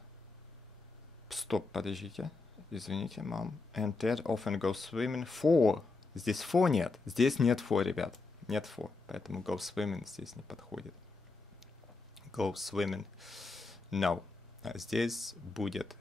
стоп, подождите. Извините, mom and dad often go swimming for. Здесь for нет. Здесь нет for, ребят. Нет for, поэтому go swimming здесь не подходит. Go swimming. No. А здесь будет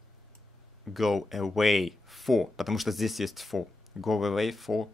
go away for, потому что здесь есть for. Go away for.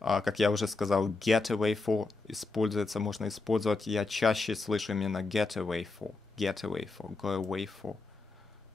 А, как я уже сказал, get away for используется, можно использовать. Я чаще слышу именно get away for. Get away for. Go away for.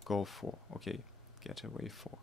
Go for. Okay. Get away for.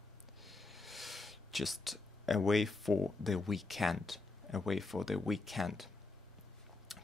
Just away for the weekend away for the weekend.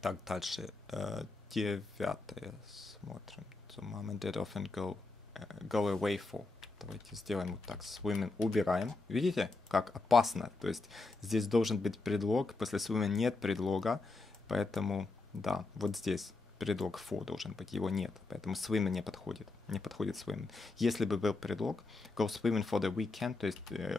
Так, дальше. Uh, девятое смотрим. So mom and dad often go, uh, go away for. Давайте сделаем вот так. Swimming убираем. Видите, как опасно. То есть здесь должен быть предлог. После swimming нет предлога. Поэтому, да, вот здесь предлог for должен быть, его нет, поэтому swimming не подходит, не подходит swimming. Если бы был предлог go swimming for the weekend, то есть э,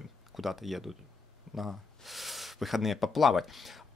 куда-то едут на выходные поплавать.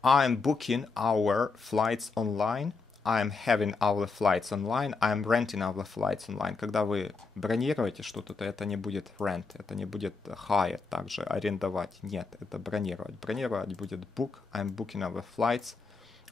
I'm booking our flights online. I'm having our flights online. I'm renting our flights online. Когда вы бронируете что-то, то это не будет rent, это не будет hire, также арендовать. Нет, это бронировать. Бронировать будет book. I'm booking our flights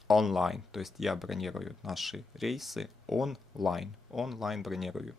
online. То есть я бронирую наши рейсы онлайн. Онлайн бронирую.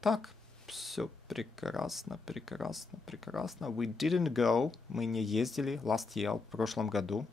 Так, все прекрасно, прекрасно, прекрасно. We didn't go, мы не ездили last year, в прошлом году.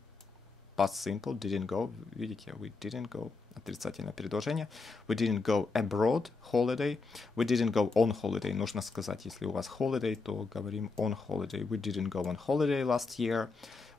Past simple, didn't go, видите, we didn't go, отрицательное предложение. We didn't go abroad, holiday. We didn't go on holiday, нужно сказать, если у вас holiday, то говорим on holiday. We didn't go on holiday last year.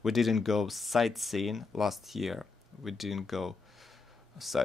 We didn't go sightseeing last year. We didn't go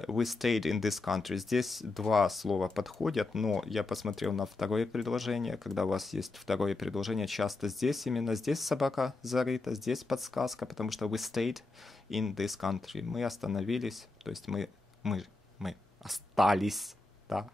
we stayed in this country. Здесь два слова подходят, но я посмотрел на второе предложение. Когда у вас есть второе предложение, часто здесь, именно здесь собака зарыта, здесь подсказка, потому что we stayed in this country. Мы остановились, то есть мы, мы, мы остались, да,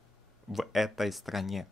в этой стране.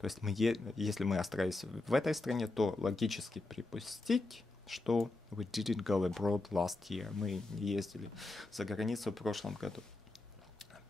То есть мы, если мы остались в этой стране, то логически припустить, что we didn't go abroad last year. Мы не ездили за границу в прошлом году.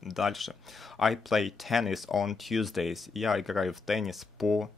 Дальше. I play tennis on Tuesdays. Я играю в теннис по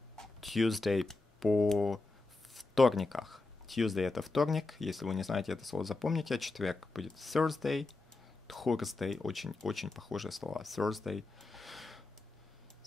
Tuesday, по вторниках. Tuesday это вторник. Если вы не знаете это слово, запомните. Четверг будет Thursday. Thursday. Очень-очень похожее слово. Thursday.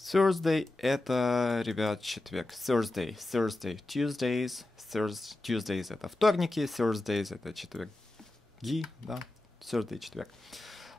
Thursday это, ребят, четверг. Thursday, Thursday, Tuesdays, Thursday, Tuesdays это вторники, Thursdays это четверги, да, Thursday, четверг.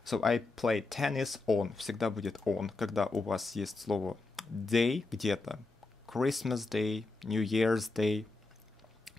So I play tennis on, всегда будет on, когда у вас есть слово day где-то, Christmas Day, New Year's Day,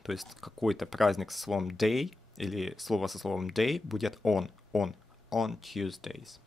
То есть какой-то праздник со словом day или слово со словом day будет on, on, on Tuesdays.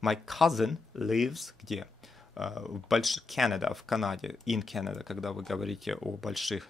My cousin lives где? В больш... Canada, в Канаде, in Canada, когда вы говорите о больших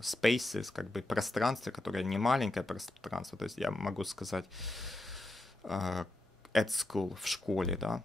spaces, как бы пространстве, которое не маленькое пространство, то есть я могу сказать uh, at school, в школе, да,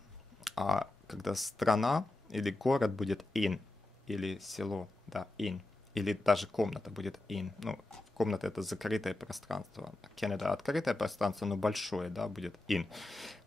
а когда страна или город будет in, или село, да, in, или даже комната будет in, ну, комната это закрытое пространство, Canada открытое пространство, но большое, да, будет in.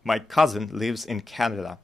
My cousin lives in Canada.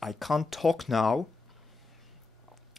I can't talk now,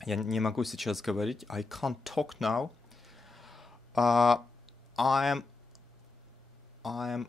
я не могу сейчас говорить. I can't talk now. Uh, I'm I'm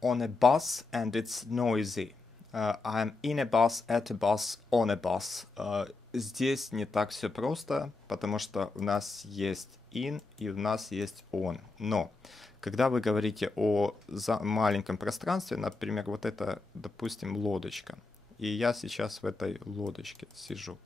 on a bus and it's noisy. Uh, I'm in a bus, at a bus, on a bus. Uh, здесь не так все просто, потому что у нас есть in и у нас есть on. Но когда вы говорите о за маленьком пространстве, например, вот это, допустим, лодочка, и я сейчас в этой лодочке сижу,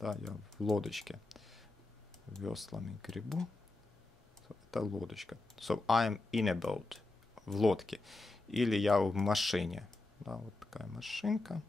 да, я в лодочке веслами грибу. Это лодочка. So I'm in a boat. В лодке. Или я в машине. Да, вот такая машинка.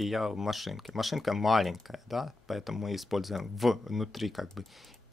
И я в машинке. Машинка маленькая, да, поэтому мы используем внутри как бы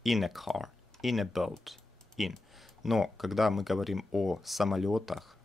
in a car, in a boat, in. Но когда мы говорим о самолетах,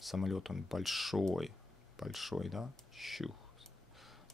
самолет он большой, большой, да, щух,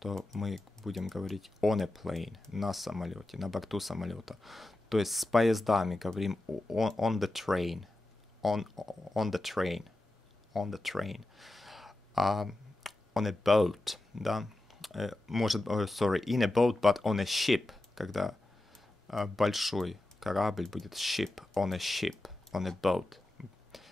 то мы будем говорить on a plane, на самолете, на борту самолета. То есть с поездами говорим on, on the train, on, on the train, on the train. Um, on a boat, да, uh, может, oh, sorry, in a boat, but on a ship, когда uh, большой корабль будет ship, on a ship, on a boat.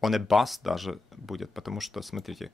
On a bus даже будет, потому что, смотрите,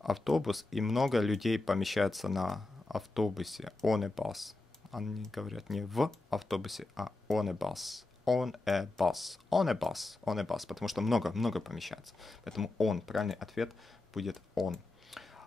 автобус, и много людей помещается на автобусе, on a bus. Они говорят не в автобусе, а on a bus. On a bus. On a bus. On a bus. Потому что много-много помещается. Поэтому on. Правильный ответ будет on.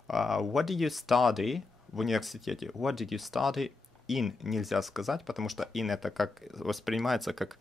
Uh, what did you study в университете? What did you study? In нельзя сказать, потому что in это как воспринимается как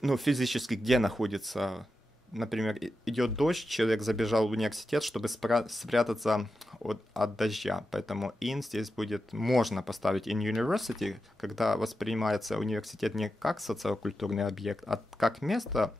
ну, физически где находится например, идет дождь, человек забежал в университет, чтобы спрятаться от, от дождя. Поэтому in здесь будет, можно поставить in university, когда воспринимается университет не как социокультурный объект, а как место,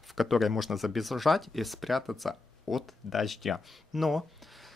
в которое можно забежать и спрятаться от дождя. Но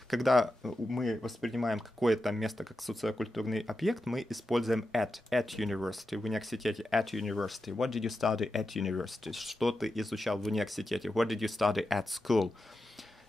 когда э, мы воспринимаем какое-то место как социокультурный объект, мы используем at, at university, в университете, at university. What did you study at university? Что ты изучал в университете? What did you study at school?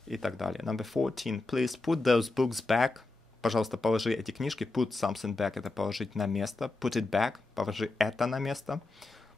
И так далее. Number 14. Please put those books back. Пожалуйста, положи эти книжки. Put something back — это положить на место. Put it back — положи это на место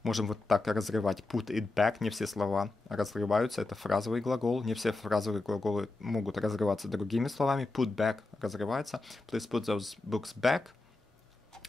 можем вот так разрывать. Put it back, не все слова разрываются, это фразовый глагол. Не все фразовые глаголы могут разрываться другими словами. Put back разрывается. Please put those books back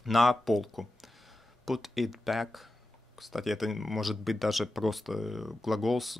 на полку. Put it back. Кстати, это может быть даже просто глагол с,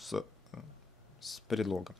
с, с предлогом.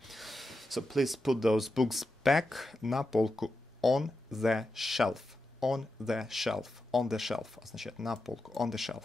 So please put those books back на полку on the shelf on the shelf. On the shelf означает на полку. On the shelf.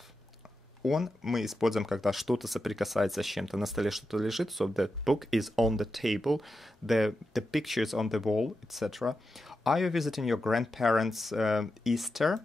On мы используем, когда что-то соприкасается с чем-то. На столе что-то лежит. So the book is on the table. The, the picture is on the wall, etc. Are you visiting your grandparents uh, Easter?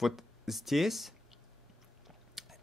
Вот здесь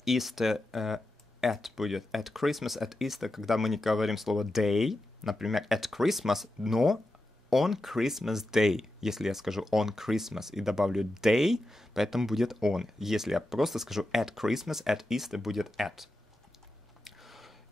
Easter uh, at будет. At Christmas, at Easter, когда мы не говорим слово day, например, at Christmas, но on Christmas Day. Если я скажу on Christmas и добавлю day, поэтому будет on. Если я просто скажу at Christmas, at Easter будет at.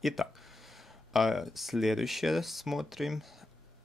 Итак, следующее смотрим.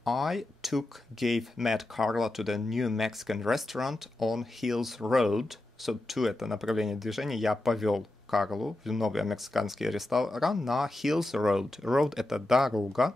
I took, gave, met Carla to the new Mexican restaurant on Hills Road. So, to это направление движения. Я повел Карлу в новый мексиканский ресторан на Hills Road. Road — это дорога.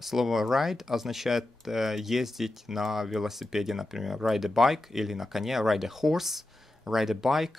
Слово ride означает э, ездить на велосипеде, например, ride a bike или на коне, ride a horse, ride a bike,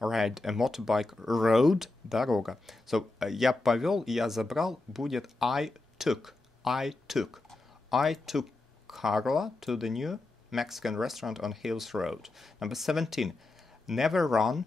ride a motorbike, road, дорога. So, э, я повел, я забрал, будет I took, I took. I took Carla to the new Mexican restaurant on Hills Road. Number 17. Never run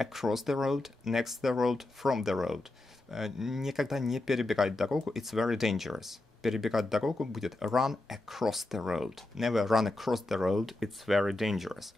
across the road, next the road, from the road. Э, никогда не перебегать дорогу. It's very dangerous. Перебегать дорогу будет run across the road. Never run across the road. It's very dangerous.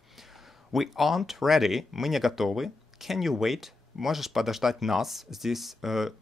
We aren't ready. Мы не готовы. Can you wait? Можешь подождать нас. Здесь э,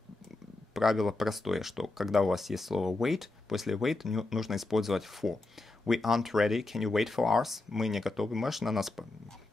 правило простое, что когда у вас есть слово wait, после wait нужно использовать for. We aren't ready. Can you wait for us? Мы не готовы. Можешь на нас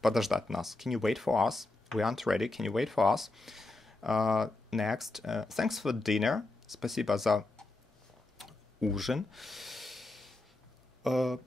подождать нас? Can you wait for us? We aren't ready. Can you wait for us? Uh, next. Uh, thanks for dinner. Спасибо за ужин. Uh,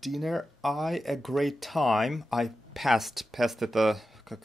dinner. I a great time. I passed. Passed это как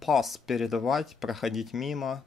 pass передавать, проходить мимо.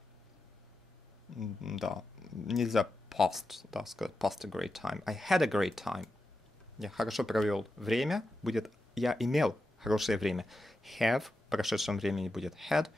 Да, нельзя past, да, сказать past a great time. I had a great time. Я хорошо провел время. Будет я имел хорошее время. Have в прошедшем времени будет had.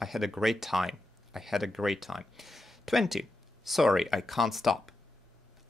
I had a great time. I had a great time. 20. Sorry, I can't stop.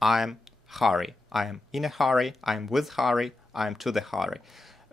I'm hurry. I am in a hurry. I am with hurry. I am to the hurry.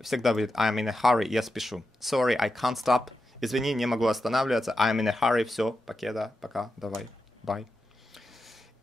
Всегда будет I am in a hurry. Я спешу. Sorry, I can't stop. Извини, не могу останавливаться. I am in a hurry. Все, покеда, пока, давай, bye.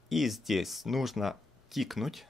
И здесь нужно тикнуть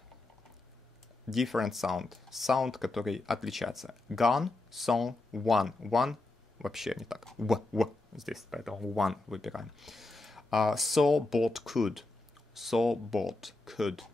different sound. Sound, который отличается. Gun, song, one. One вообще не так. В, в здесь, поэтому one выбираем. Uh, saw, bought, could. Saw, bought, could.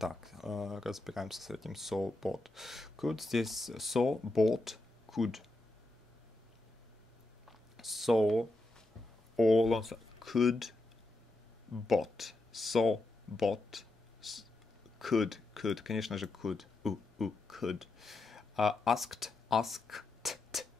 Так, uh, разбираемся с этим. Saw, bought, could. Здесь saw, bought, could. Saw, all, could, bought. Saw, bought, could, could, конечно же, could, у, у, could. Uh, asked, asked,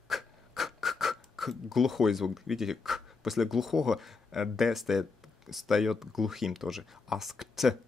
к, к, к, к, глухой звук, видите, к, после глухого д стоит, стает глухим тоже. Asked,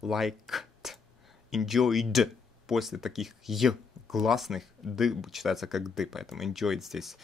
liked, enjoyed, после таких й гласных д читается как д, поэтому enjoyed здесь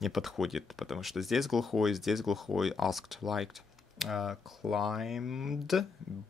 не подходит, потому что здесь глухой, здесь глухой, asked, liked, uh, climbed,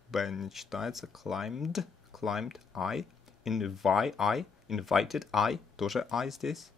Б не читается, climbed, climbed, I, invite, I, invited, I, тоже I здесь,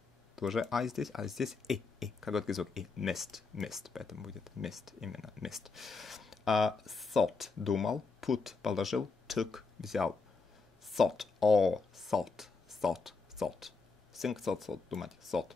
тоже I здесь, а здесь и, и, короткий звук, и, missed, missed, поэтому будет missed, именно missed. Uh, thought, думал, put, положил, took, взял. Thought, oh, thought, thought, thought. Think, thought, thought, думать, thought.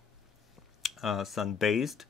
Uh, sunbathed,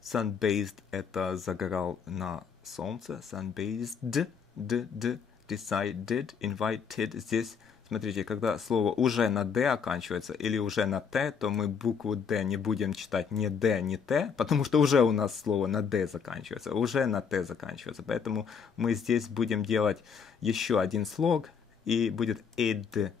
Sunbathed — это загорал на солнце. Sunbathed, д, д, decided, invited. Здесь, смотрите, когда слово уже на д оканчивается или уже на т, то мы букву д не будем читать ни д, ни т, потому что уже у нас слово на д заканчивается, уже на т заканчивается. Поэтому мы здесь будем делать еще один слог, и будет id,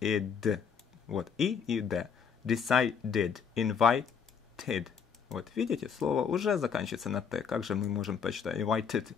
id. Вот, и и д. Decided, invited, вот, видите, слово уже заканчивается на Т. Как же мы можем почитать? Invited,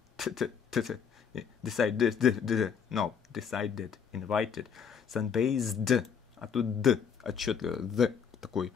decided, no, decided, invited, sunbathed, а тут д, отчетливо, д, такой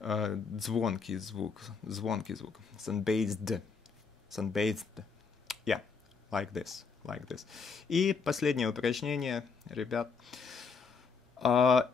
э, звонкий звук, звонкий звук. Sunbathed, sunbathed, yeah, like this, like this. И последнее упражнение, ребят. Uh,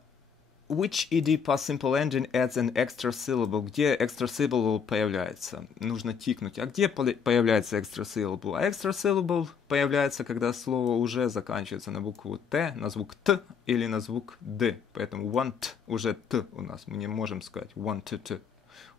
Which ed past simple engine adds an extra syllable? Где extra syllable появляется? Нужно тикнуть. А где появляется extra syllable? А extra syllable появляется, когда слово уже заканчивается на букву Т, на звук Т или на звук Д. Поэтому want уже Т у нас. Мы не можем сказать wanted.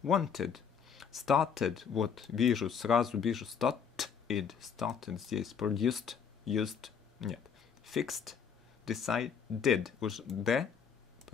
Wanted. Started. Вот вижу, сразу вижу. Started. Started здесь. Produced. Used. Нет. Fixed. Decided. Уже Д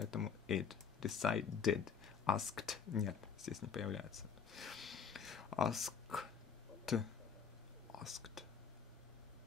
поэтому it, decided, asked, нет, здесь не появляется. Asked, asked,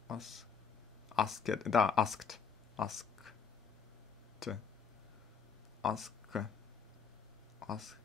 ask, asked, да, asked, asked, ask, ask,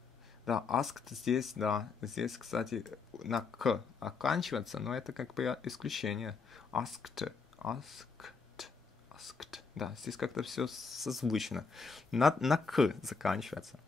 да, asked здесь, да, здесь, кстати, на к оканчивается, но это как бы исключение. Asked, asked, asked. Да, здесь как-то все созвучно. На, на к заканчивается.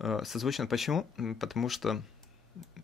Э, созвучно почему? Потому что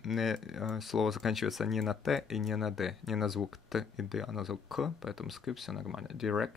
не, э, слово заканчивается не на т и не на д, не на звук т и д, а на звук к, поэтому с к все нормально. Direct.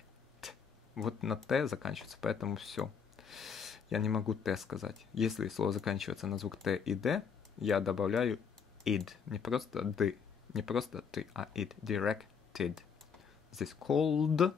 Вот на т заканчивается, поэтому все. Я не могу Т сказать. Если слово заканчивается на звук Т и Д, я добавляю id. Не просто д, не просто ты, а id. Directed. Здесь called,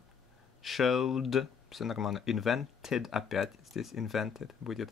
showed, все нормально. Invented опять, здесь invented будет.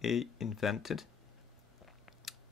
И invented.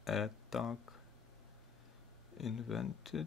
Э, так. Invented.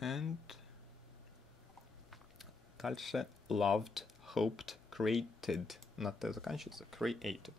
And дальше loved, hoped, created. На Т заканчивается. Created.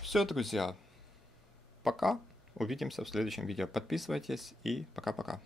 Все, друзья. Пока. Увидимся в следующем видео. Подписывайтесь и пока-пока.